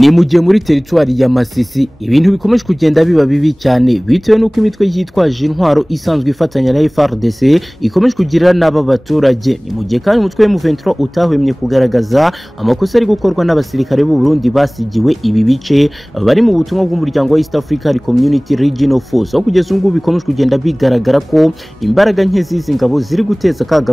ni mu gihe muri teritwari ya Masisi ibintu bikomeje kugenda biba bibi cyane bitewe n'uko imitwe yitwaje intwaro isanzwe ifatanya na FARDC ikomeje kugirira n'aba baturage. Ni mu gihe kandi umutwe wa M23 utahwemye kugaragaza amakosa ari gukorwa n'abasirikare b'u Burundi basigiwe ibi bice bari mu butumwa bw'umuryango wa East African Community Regional Force. Aho kugeza ubu bikomeje kugenda bigaragara ko imbaraga nke z'izi ngabo ziri guteza akaga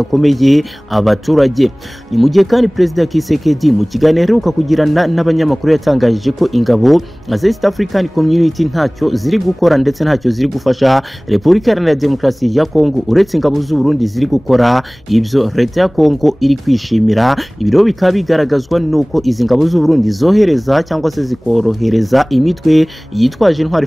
gakomeye abaturage. Ni mu gihe kandi Perezida Kisekedi mu kiganiro aheruka kugirana n'abanyamakuru yatangaje ko ingabo za East African Community ntacyo ziri gukora ndetse ntacyo ziri gufasha Repubulika Iharanira Demokarasi ya Kongo uretse ingabo z'u Burundi ziri gukora. Ibyo leta ya Kongo iri kwishimira ibiro bikaba bigaragazwa nuko izi ngabo z'u Burundi zohereza cyangwa se zikorohereza imitwe yitwaje intwari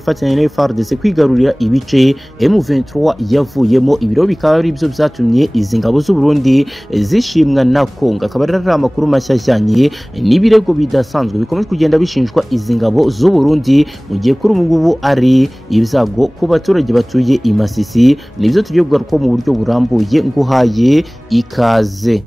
ifatanya na FARDC kwigarurira ibice M23 yavuyemo. Ibiro bikaba ari byo byatumye izi ngabo z'u Burundi zishimwa na Kongo. Akaba ari amakuru mashya ajyanye n'ibirego bidasanzwe. Bikomeje kugenda bishinjwa izi ngabo z'u Burundi mu gihe kuri ubu ngubu ari ibyago ku baturage batuye i Masisi. Nibyo tugiye kugaruka mu buryo burambuye nguhaye ikaze.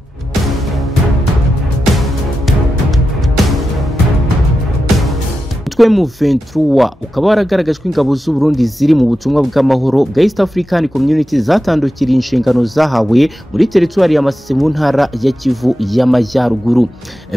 Umutwe M23 ukaba waragaragaje ko ingabo z'u Burundi ziri mu butumwa bw'amahoro bwa East African Community zatandukiriye inshingano zahawe muri teritwari ya Masisi mu ntara ya Kivu y'Amajyaruguru.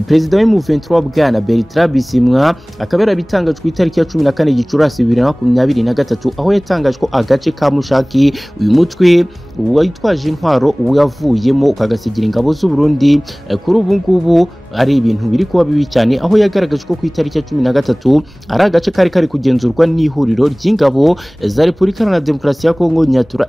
Perezida wa M23 bwana Bertrand Bisimwa akaba yarabitangaje ku itariki ya 14 Gicurasi 2023 aho yatangaje ko agace ka Mushaki. Uyu mutwe witwaje intwaro wavuyemo ukagasigira ingabo z'u Burundi kuri ubu ngubu ari ibintu biri kuba bibi cyane aho yagaragaje ko ku itariki ya 13 ari agace kari kari kugenzurwa n'ihuriro ry'ingabo za Repubulika Iharanira Demokarasi ya Kongo Nyatura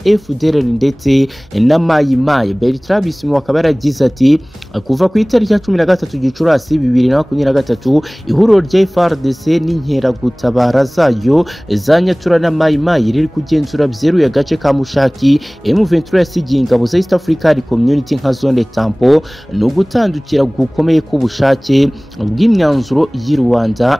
FDLR ndetse na Mayi Mayi Bertrand Bisimwa akaba yaragize ati kuva ku itariki ya 13 Gicurasi 2023 ihuriro rya FARDC n'inkeragutabara zayo za Nyatura na Mayi Mayi riri kugenzura byeruye agace ka Mushaki M23 yasigiye ingabo za East African Community nka zone tampo ni ugutandukira gukomeye k'ubushake bw'imyanzuro y'i Rwanda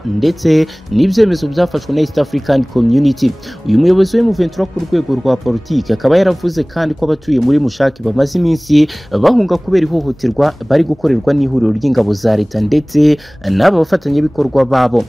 ndetse n'ibyemezo byafashwe na East African Community. Uyu muyobozi wa M23 ku rwego rwa politiki akaba yaravuze kandi ko abatuye muri Mushaki bamaze iminsi bahunga kubera ihohoterwa bari gukorerwa n'ihuriro ry'ingabo za leta ndetse n'aba bafatanyabikorwa babo.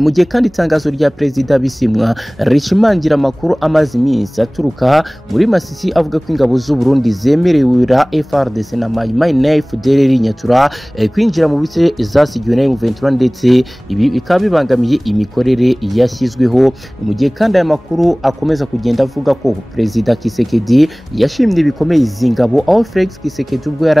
Mu gihe kandi itangazo rya perezida bisimwa rishimangira amakuru amaze iminsi aturuka muri Masisi avuga ko ingabo z'u Burundi zemerera FARDC na Maimai na FDLR Nyatura eh, kwinjira mu bice zasigiwe na M23 ndetse ibi bikaba bibangamiye imikorere yashyizweho. Mu gihe kandi aya makuru akomeza kugenda avuga ko perezida Kisekedi yashimye bikomeye izi ngabo aho Felix Kisekedi ubwo yari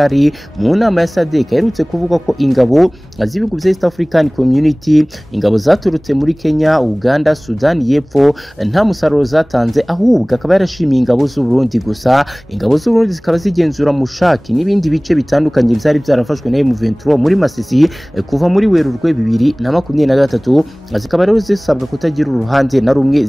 ari mu nama ya SADC yaherutse kuvuga ko ingabo z'ibihugu bya East African Community ingabo za zaturutse muri Kenya, Uganda, Sudani y'Epfo nta musaruro zatanze ahubwo akaba yarashimiye ingabo z'u Burundi gusa. Ingabo z'u Burundi zikaba zigenzura Mushaki n'ibindi bice bitandukanye byari byarafashwe na M23 muri Masisi kuva muri Werurwe bibiri na makumyabiri na gatatu. Zikaba rero zisabwa kutagira uruhande na rumwe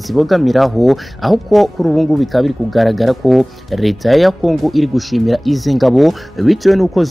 zibogamiraho aho ko kuri ubu ngubu bikaba biri kugaragara ko leta ya Kongo iri gushimira izi ngabo bitewe n'uko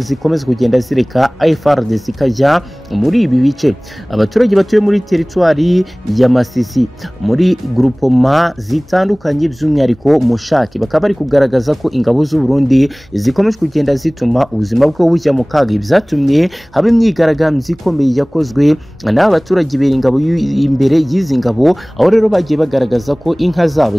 zikomeza kugenda zireka FARDC zikajya muri ibi bice. Abaturage batuye muri teritwari ya Masisi. Muri groupement zitandukanye by'umwihariko Mushaki bakaba bari kugaragaza ko ingabo z'u Burundi zikomeje kugenda zituma ubuzima bwo bujya mu kaga. Ibyatumye haba imyigaragambyo ikomeye yakozwe n'aba baturage bera ingabo imbere y'izi ngabo aho rero bagiye bagaragaza ko inka zabo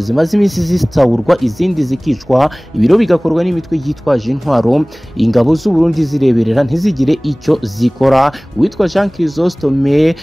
zimaze iminsi zisahurwa izindi zikicwa ibiro bigakorwa n'imitwe yitwaje intwaro. Ingabo z'u Burundi zireberera ntizigire icyo zikora. Witwa Jean Chrysostome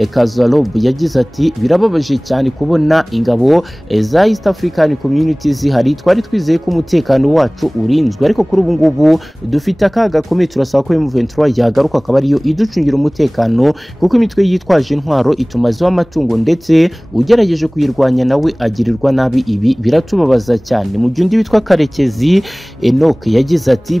Kazalob yagize ati birababaje cyane kubona ingabo za East African Community zihari twari twizeye ko umutekano wacu urinzwe. Ariko kuri ubu ngubu dufite akaga gakomeye. Turasaba ko M23 yagaruka akaba ariyo iducungira umutekano. Kuko imitwe yitwaje intwaro itumazeho amatungo ndetse ugerageje kuyirwanya nawe agirirwa nabi. Ibi biratubabaza cyane. Mu gihe undi witwa Karekezi Enoch yagize ati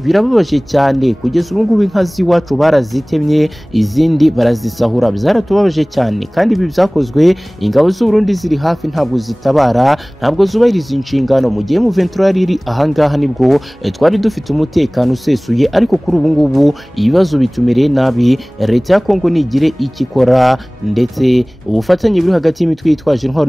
birababaje cyane. Kugeza ubu ngubu inka z'iwacu barazitemye izindi barazisahura. Byaratubabaje cyane. Cyane kandi ibi byakozwe ingabo z'u Burundi ziri hafi ntabwo zitabara ntabwo zubahiriza inshingano. Mu gihe M23 riri ahangaha ni bwo eh, twari dufite umutekano usesuye ariko kuri ubu ngubu ibibazo bitumereye nabi. Leta ya Kongo nigire ikikora ndetse ubufatanye buri hagati y'imitwe yitwaje intwaro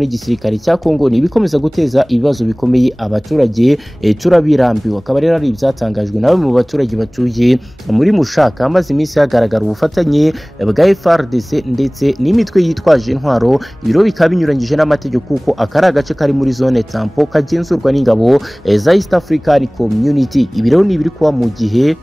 n'igisirikare cya Kongo ni ibikomeza guteza ibibazo bikomeye abaturage. Eh, turabirambiwe akaba rero ari ibyatangajwe nawe mu baturage batuye muri Mushaka. Hamaze iminsi hagaragara ubufatanye bwa FARDC ndetse n'imitwe yitwaje intwaro ibiro bikaba binyuranyije n'amategeko kuko aka ari agace kari muri zone tampo kagenzurwa n'ingabo eh, za East African Community. Ibi rero ni ibiri kuba mu gihe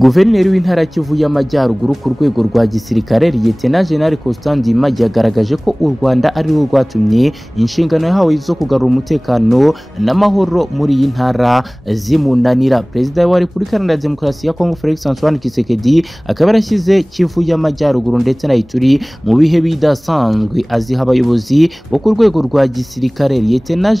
Guverineri w'intara Kivu y'Amajyaruguru ku rwego rwa gisirikare Lieutenant General Constant Ndima yagaragaje ko u Rwanda ari rwo rwatumye inshingano yahawe zo kugarura umutekano n'amahoro muri iyi ntara zimunanira. Perezida wa Repubulika Iharanira Demokarasi ya Kongo Felix Antoine Tshisekedi akaba yarashyize Kivu y'Amajyaruguru ndetse na Ituri mu bihe bidasanzwe aziha abayobozi bo ku rwego rwa gisirikare Lieutenant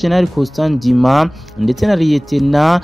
General Constant Ndima ndetse na Lieutenant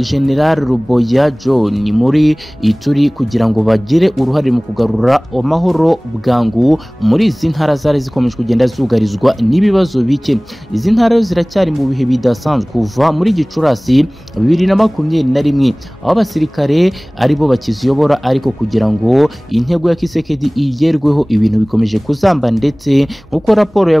General Ruboya John muri Ituri kugira ngo bagire uruhare mu kugarura amahoro bwangu. Muri izi ntara zari zikomeje kugenda zugarizwa n'ibibazo bike. Izi ntara ziracyari mu bihe bidasanzwe kuva muri Gicurasi bibiri na makumyabiri na rimwe. Aho abasirikare ari bo bakiziyobora ariko kugira ngo intego ya Kisekedi igerweho ibintu bikomeje kuzamba ndetse nk'uko raporo ya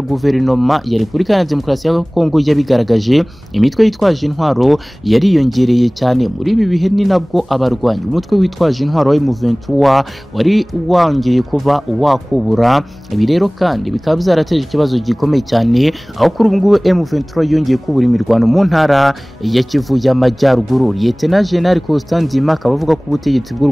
guverinoma ya Repubulika ya Demokarasi ya Kongo yabigaragaje imitwe yitwaje intwaro yariyongereye cyane. Muri ibi bihe ni nabwo abarwanyi umutwe witwaje intwaro wa M23 wari wongeye kuba wakubura ibi rero kandi bikaba byarateje ikibazo gikomeye cyane aho kuri ubu ngubu M23 yongeye kubura imirwano mu ntara ya Kivu y'Amajyaruguru. Lieutenant General Constant Ndima akaba avuga ko ubutegetsi bw'u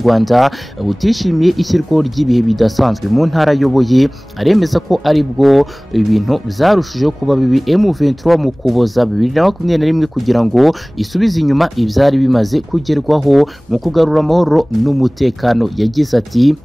Rwanda butishimiye ishyirwaho ry'ibihe bidasanzwe mu ntara ayoboye aremeza ko ari bwo ibintu byarushijeho kuba bibi. M23 mu kuboza bibiri na makumyabiri na rimwe kugira ngo isubize inyuma ibyari bimaze kugerwaho mu kugarura amahoro n'umutekano. Yagize ati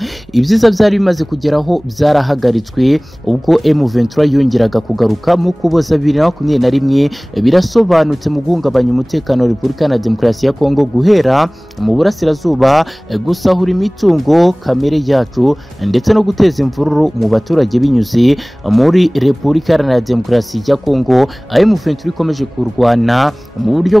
ibyiza byari bimaze kugeraho byarahagaritswe ubwo M23 yongeraga kugaruka mu kuboza bibiri na makumyabiri na rimwe birasobanutse mu guhungabanya umutekano wa Repubulika na Demokarasi ya Kongo guhera mu burasirazuba gusahura imitungo kamere yacu ndetse no guteza imvururu mu baturage binyuze muri Repubulika Iharanira Demokarasi ya Kongo. Aho M23 ikomeje kurwana mu buryo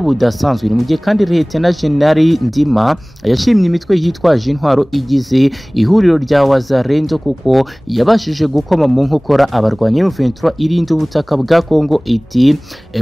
budasanzwe. Ni mu gihe kandi Lieutenant General Ndima yashimye imitwe yitwaje intwaro igize ihuriro rya Wazalendo kuko yabashije gukoma mu nkokora abarwanya M23 irinda ubutaka bwa Kongo iti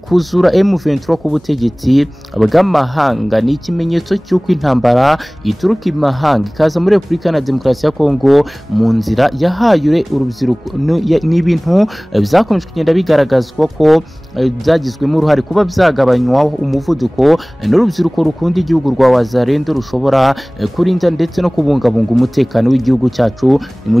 kuzura M23 ku butegetsi bw'amahanga. Ni ikimenyetso cy'uko intambara ituruka imahanga ikaza muri Repubulika na Demokarasi ya Kongo mu nzira yahaye urubyiruko ni ibintu byakomeje kugenda bigaragazwa ko byagizwemo uruhare kuba byagabanywa umuvuduko n'urubyiruko rukunda igihugu rwa Wazalendo rushobora kurinda ndetse no kubungabunga umutekano. W'igihugu cyacu. Ni mu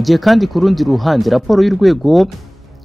gihe kandi ku rundi ruhande raporo y'urwego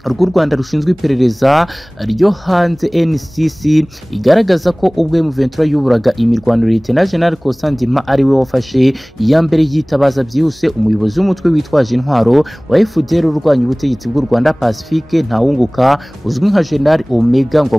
rw'u Rwanda rushinzwe iperereza ryo hanze NCC igaragaza ko ubwo M23 yuburaga imirwano Lieutenant General Constant Ndima ari we wafashe iya mbere yitabaza byihuse umuyobozi w'umutwe witwaje intwaro wa FDL urwanya ubutegetsi bw'u Rwanda Pacifique Ntawunguka uzwi nka General Omega ngo